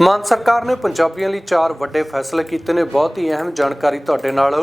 ਮਾਨ ਸਰਕਾਰ ਨੇ ਪੰਜਾਬੀਆਂ ਲਈ ਚਾਰ ਵੱਡੇ ਫੈਸਲੇ ਕੀਤੇ ਨੇ। ਬਹੁਤ ਹੀ ਅਹਿਮ ਜਾਣਕਾਰੀ ਤੁਹਾਡੇ ਨਾਲ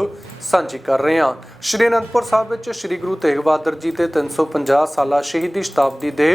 ਸਾਂਝੀ ਕਰ ਰਹੇ ਹਾਂ। ਸ਼੍ਰੀ ਅਨੰਦਪੁਰ ਸਾਹਿਬ ਵਿੱਚ ਸ਼੍ਰੀ ਗੁਰੂ ਤੇਗ ਬਹਾਦਰ ਜੀ ਦੇ 350 ਸਾਲਾ ਸ਼ਹੀਦੀ ਸ਼ਤਾਬਦੀ ਦੇ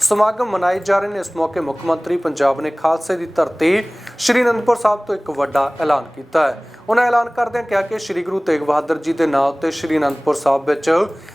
ਸਮਾਗਮ ਮਨਾਏ ਜਾ ਰਹੇ ਨੇ। ਇਸ ਮੌਕੇ ਮੁੱਖ ਮੰਤਰੀ ਪੰਜਾਬ ਨੇ ਖਾਲਸੇ ਦੀ ਧਰਤੀ ਸ਼੍ਰੀ ਅਨੰਦਪੁਰ ਸਾਹਿਬ ਤੋਂ ਇੱਕ ਵੱਡਾ ਐਲਾਨ ਕੀਤਾ ਹੈ। ਉਹਨਾਂ ਐਲਾਨ ਕਰਦਿਆਂ ਕਿਹਾ ਕਿ ਸ਼੍ਰੀ ਗੁਰੂ ਤੇਗ ਬਹਾਦਰ ਜੀ ਦੇ ਨਾਂ ਉੱਤੇ ਸ਼੍ਰੀ ਅਨੰਦਪੁਰ ਸਾਹਿਬ ਵਿੱਚ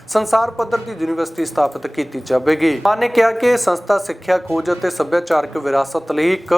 ਸੰਸਾਰ ਪੱਧਰ ਦੀ ਯੂਨੀਵਰਸਿਟੀ ਸਥਾਪਿਤ ਕੀਤੀ ਜਾਵੇਗੀ। ਮਾਨ ਨੇ ਕਿਹਾ ਕਿ ਸੰਸਥਾ ਸਿੱਖਿਆ, ਖੋਜ ਅਤੇ ਸੱਭਿਆਚਾਰਕ ਵਿਰਾਸਤ ਲਈ ਇੱਕ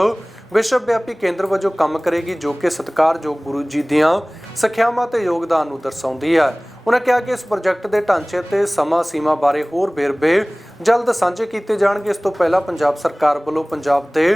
ਵਿਸ਼ਵ ਵਿਆਪੀ ਕੇਂਦਰ ਵਜੋਂ ਕੰਮ ਕਰੇਗੀ ਜੋ ਕਿ ਸਤਿਕਾਰਯੋਗ ਗੁਰੂ ਜੀ ਦੀਆਂ ਸਿੱਖਿਆਵਾਂ ਤੇ ਯੋਗਦਾਨ ਨੂੰ ਦਰਸਾਉਂਦੀ ਹੈ। ਉਹਨਾਂ ਕਿਹਾ ਕਿ ਇਸ ਪ੍ਰੋਜੈਕਟ ਦੇ ਢਾਂਚੇ ਤੇ ਸਮਾਂ ਸੀਮਾ ਬਾਰੇ ਹੋਰ ਵੇਰਵੇ ਜਲਦ ਸਾਂਝੇ ਕੀਤੇ ਜਾਣਗੇ। ਇਸ ਤੋਂ ਪਹਿਲਾਂ ਪੰਜਾਬ ਸਰਕਾਰ ਵੱਲੋਂ ਪੰਜਾਬ ਦੇ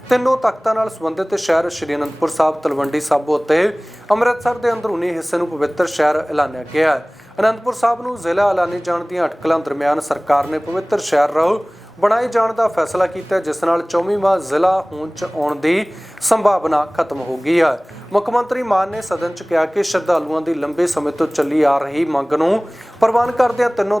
ਤਿੰਨੋਂ ਤਖਤਾਂ ਨਾਲ ਸੰਬੰਧਿਤ ਸ਼ਹਿਰ ਸ਼੍ਰੀ ਅਨੰਦਪੁਰ ਸਾਹਿਬ, ਤਲਵੰਡੀ ਸਾਬੋ ਅਤੇ ਅੰਮ੍ਰਿਤਸਰ ਦੇ ਅੰਦਰੂਨੀ ਹਿੱਸੇ ਨੂੰ ਪਵਿੱਤਰ ਸ਼ਹਿਰ ਐਲਾਨਿਆ ਗਿਆ ਹੈ। ਅਨੰਦਪੁਰ ਸਾਹਿਬ ਨੂੰ ਜ਼ਿਲ੍ਹਾ ਐਲਾਨੇ ਜਾਣ ਦੀਆਂ ਅਟਕਲਾਂ ਦਰਮਿਆਨ ਸਰਕਾਰ ਨੇ ਪਵਿੱਤਰ ਸ਼ਹਿਰ ਰਹੋ ਬਣਾਏ ਜਾਣ ਦਾ ਫੈਸਲਾ ਕੀਤਾ ਜਿਸ ਨਾਲ 24ਵਾਂ ਜ਼ਿਲ੍ਹਾ ਹੋਂਦ ਚ ਆਉਣ ਦੀ ਸੰਭਾਵਨਾ ਖਤਮ ਹੋ ਗਈ ਹੈ। ਮੁੱਖ ਮੰਤਰੀ ਮਾਨ ਨੇ ਸਦਨ ਚ ਕਿਹਾ ਕਿ ਸ਼ਰਧਾਲੂਆਂ ਦੀ ਲੰਬੇ ਸਮੇਂ ਤੋਂ ਚੱਲੀ ਆ ਰਹੀ ਮੰਗ ਨੂੰ ਪ੍ਰਵਾਨ ਕਰਦਿਆਂ ਤਿੰਨੋਂ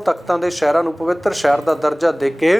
ਤਖਤਾਂ ਦੇ ਸ਼ਹਿਰਾਂ ਨੂੰ ਪਵਿੱਤਰ ਸ਼ਹਿਰ ਦਾ ਦਰਜਾ ਦੇ ਕੇ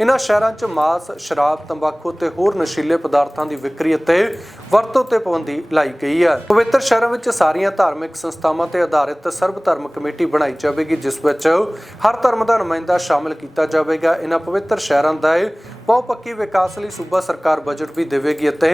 ਇਹਨਾਂ ਸ਼ਹਿਰਾਂ 'ਚ ਮਾਸ, ਸ਼ਰਾਬ, ਤੰਬਾਕੂ ਤੇ ਹੋਰ ਨਸ਼ੀਲੇ ਪਦਾਰਥਾਂ ਦੀ ਵਿਕਰੀ ਅਤੇ ਵਰਤੋਂ ਤੇ ਪਾਬੰਦੀ ਲਾਈ ਗਈ ਹੈ। ਪਵਿੱਤਰ ਸ਼ਹਿਰਾਂ ਵਿੱਚ ਸਾਰੀਆਂ ਧਾਰਮਿਕ ਸੰਸਥਾਵਾਂ ਤੇ ਆਧਾਰਿਤ ਸਰਬ ਧਰਮ ਕਮੇਟੀ ਬਣਾਈ ਜਾਵੇਗੀ ਜਿਸ ਵਿੱਚ ਹਰ ਧਰਮ ਦਾ ਨੁਮਾਇੰਦਾ ਸ਼ਾਮਲ ਕੀਤਾ ਜਾਵੇਗਾ। ਇਹਨਾਂ ਪਵਿੱਤਰ ਸ਼ਹਿਰਾਂ ਦਾ ਇਹ ਬਹੁਪੱਖੀ ਵਿਕਾਸ ਲਈ ਸੂਬਾ ਸਰਕਾਰ ਬਜਟ ਵੀ ਦੇਵੇਗੀ ਅਤੇ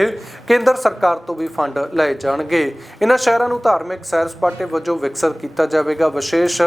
ਕੇਂਦਰ ਸਰਕਾਰ ਤੋਂ ਵੀ ਫੰਡ ਲਏ ਜਾਣਗੇ। ਇਹਨਾਂ ਸ਼ਹਿਰਾਂ ਨੂੰ ਧਾਰਮਿਕ ਸੈਰ ਸਪਾਟੇ ਵਜੋਂ ਵਿਕਸਿਤ ਕੀਤਾ ਜਾਵੇਗਾ। ਵਿਸ਼ੇਸ਼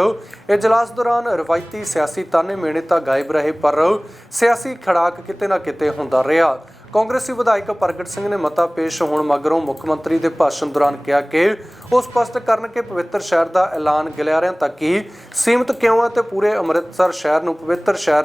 ਇਜਲਾਸ ਦੌਰਾਨ ਰਵਾਇਤੀ ਸਿਆਸੀ ਤਾਨੇ ਮੇਣੇ ਤਾਂ ਗਾਇਬ ਰਹੇ, ਪਰ ਸਿਆਸੀ ਖੜਾਕ ਕਿਤੇ ਨਾ ਕਿਤੇ ਹੁੰਦਾ ਰਿਹਾ। ਕਾਂਗਰਸੀ ਵਿਧਾਇਕ ਪ੍ਰਗਟ ਸਿੰਘ ਨੇ ਮਤਾ ਪੇਸ਼ ਹੋਣ ਮਗਰੋਂ ਮੁੱਖ ਮੰਤਰੀ ਦੇ ਭਾਸ਼ਣ ਦੌਰਾਨ ਕਿਹਾ ਕਿ ਉਹ ਸਪਸ਼ਟ ਕਰਨ ਕਿ ਪਵਿੱਤਰ ਸ਼ਹਿਰ ਦਾ ਐਲਾਨ ਗਲਿਆਰਿਆਂ ਤੱਕ ਹੀ ਸੀਮਿਤ ਕਿਉਂ ਹੈ ਤੇ ਪੂਰੇ ਅੰਮ੍ਰਿਤਸਰ ਸ਼ਹਿਰ ਨੂੰ ਪਵਿੱਤਰ ਸ਼ਹਿਰ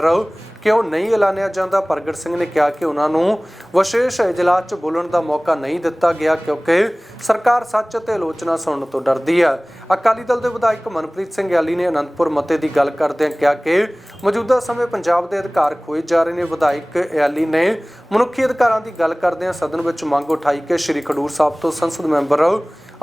ਕਿਉਂ ਨਹੀਂ ਐਲਾਨਿਆ ਜਾਂਦਾ? ਪ੍ਰਗਟ ਸਿੰਘ ਨੇ ਕਿਹਾ ਕਿ ਉਹਨਾਂ ਨੂੰ ਵਿਸ਼ੇਸ਼ ਇਜਲਾਸ 'ਚ ਬੋਲਣ ਦਾ ਮੌਕਾ ਨਹੀਂ ਦਿੱਤਾ ਗਿਆ ਕਿਉਂਕਿ ਸਰਕਾਰ ਸੱਚ ਅਤੇ ਆਲੋਚਨਾ ਸੁਣਨ ਤੋਂ ਡਰਦੀ ਹੈ। ਅਕਾਲੀ ਦਲ ਦੇ ਵਿਧਾਇਕ ਮਨਪ੍ਰੀਤ ਸਿੰਘ ਯਾਲੀ ਨੇ ਅਨੰਦਪੁਰ ਮਤੇ ਦੀ ਗੱਲ ਕਰਦਿਆਂ ਕਿਹਾ ਕਿ ਮੌਜੂਦਾ ਸਮੇਂ ਪੰਜਾਬ ਦੇ ਅਧਿਕਾਰ ਖੋਏ ਜਾ ਰਹੇ ਨੇ। ਵਿਧਾਇਕ ਯਾਲੀ ਨੇ ਮਨੁੱਖੀ ਅਧਿਕਾਰਾਂ ਦੀ ਗੱਲ ਕਰਦਿਆਂ ਸਦਨ ਵਿੱਚ ਮੰਗ ਉਠਾਈ ਕਿ ਸ਼੍ਰੀ ਖਡੂਰ ਸਾਹਿਬ ਤੋਂ ਸੰਸਦ ਮੈਂਬਰ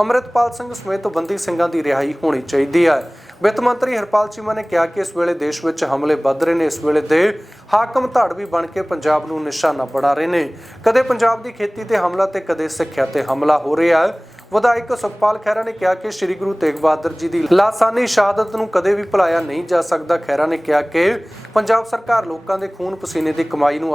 ਅੰਮ੍ਰਿਤਪਾਲ ਸਿੰਘ ਸਮੇਤ ਬੰਦੀ ਸਿੰਘਾਂ ਦੀ ਰਿਹਾਈ ਹੋਣੀ ਚਾਹੀਦੀ ਹੈ। ਵਿੱਤ ਮੰਤਰੀ ਹਰਪਾਲ ਚੀਮਾ ਨੇ ਕਿਹਾ ਕਿ ਇਸ ਵੇਲੇ ਦੇਸ਼ ਵਿੱਚ ਹਮਲੇ ਵੱਧ ਰਹੇ ਨੇ। ਇਸ ਵੇਲੇ ਦੇ ਹਾਕਮ ਧੜ ਵੀ ਬਣ ਕੇ ਪੰਜਾਬ ਨੂੰ ਨਿਸ਼ਾਨਾ ਬਣਾ ਰਹੇ ਨੇ। ਕਦੇ ਪੰਜਾਬ ਦੀ ਖੇਤੀ ਤੇ ਹਮਲਾ ਤੇ ਕਦੇ ਸਿੱਖਿਆ ਤੇ ਹਮਲਾ ਹੋ ਰਿਹਾ ਹੈ। ਵਿਧਾਇਕ ਸੁਖਪਾਲ ਖਹਿਰਾ ਨੇ ਕਿਹਾ ਕਿ ਸ੍ਰੀ ਗੁਰੂ ਤੇਗ ਬਹਾਦਰ ਜੀ ਦੀ ਲਾਸਾਨੀ ਸ਼ਹਾਦਤ ਨੂੰ ਕਦੇ ਵੀ ਭੁਲਾਇਆ ਨਹੀਂ ਜਾ ਸਕਦਾ। ਖਹਿਰਾ ਨੇ ਕਿਹਾ ਕਿ ਪੰਜਾਬ ਸਰਕਾਰ ਲੋਕਾਂ ਦੇ ਖੂਨ ਪਸੀਨੇ ਦੀ ਕਮਾਈ ਨੂੰ,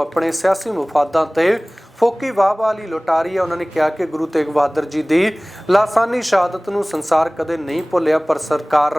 ਆਪਣੇ ਸਿਆਸੀ ਮਫਾਦਾਂ ਤੇ ਫੋਕੀ ਵਾਹ ਵਾਲੀ ਲੁਟਾਰੀ ਹੈ ਉਹਨਾਂ ਨੇ ਕਿਹਾ ਕਿ ਗੁਰੂ ਤੇਗ ਬਹਾਦਰ ਜੀ ਦੀ ਲਾਸਾਨੀ ਸ਼ਹਾਦਤ ਨੂੰ ਸੰਸਾਰ ਕਦੇ ਨਹੀਂ ਭੁੱਲਿਆ, ਪਰ ਸਰਕਾਰ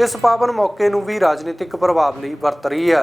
ਇਸ ਪਾਵਨ ਮੌਕੇ ਨੂੰ ਵੀ ਰਾਜਨੀਤਿਕ ਪ੍ਰਭਾਵ ਲਈ ਵਰਤ ਰਹੀ ਹੈ